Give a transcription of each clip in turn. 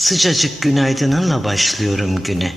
Sıcacık günaydınınla başlıyorum güne.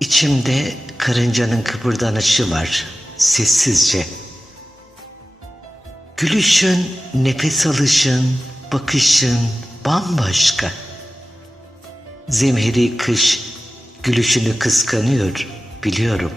İçimde karıncanın kıpırdanışı var sessizce. Gülüşün, nefes alışın, bakışın bambaşka. Zemheri kış gülüşünü kıskanıyor biliyorum.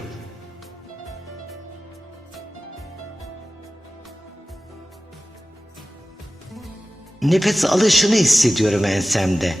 Nefes alışını hissediyorum ensemde.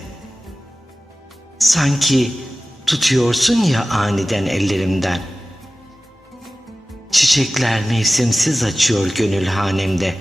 Sanki tutuyorsun ya aniden ellerimden. Çiçekler mevsimsiz açıyor gönül hanemde.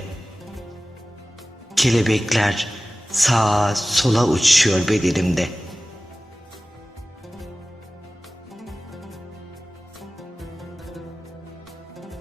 Kelebekler sağa sola uçuşuyor bedenimde.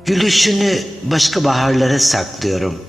Gülüşünü başka baharlara saklıyorum.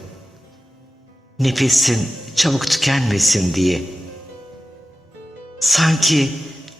Nefesin çabuk tükenmesin diye. Sanki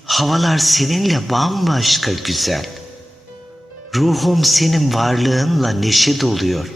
havalar seninle bambaşka güzel. Ruhum senin varlığınla neşe doluyor.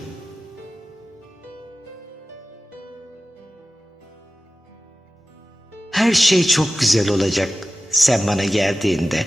Her şey çok güzel olacak sen bana geldiğinde.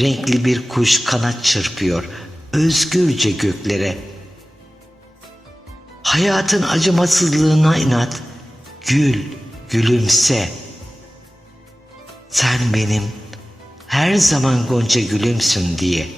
Renkli bir kuş kanat çırpıyor özgürce göklere. Hayatın acımasızlığına inat, gül, gülümse. Sen benim her zaman gonca gülümsün diye.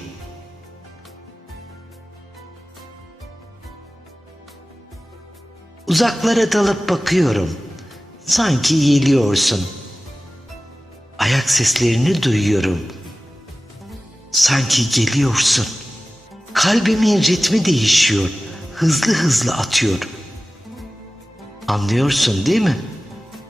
Uzaklara dalıp bakıyorum. Sanki geliyorsun. Ayak seslerini duyuyorum. Sanki geliyorsun. Kalbimin ritmi değişiyor. Hızlı hızlı atıyor. Anlıyorsun değil mi?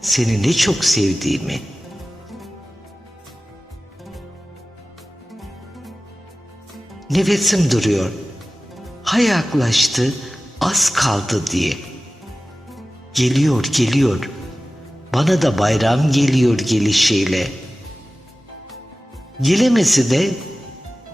Seni ne çok sevdiğimi. Nefesim duruyor. Ha yaklaştı, az kaldı diye. Geliyor, geliyor. Bana da bayram geliyor gelişiyle. Gelemesi de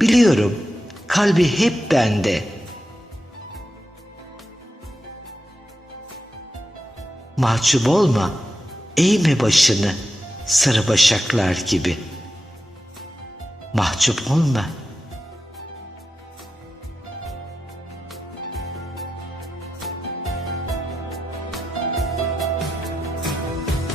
biliyorum. Kalbi hep bende. Mahcup olma, eğme başını sarı başaklar gibi. Mahcup olma,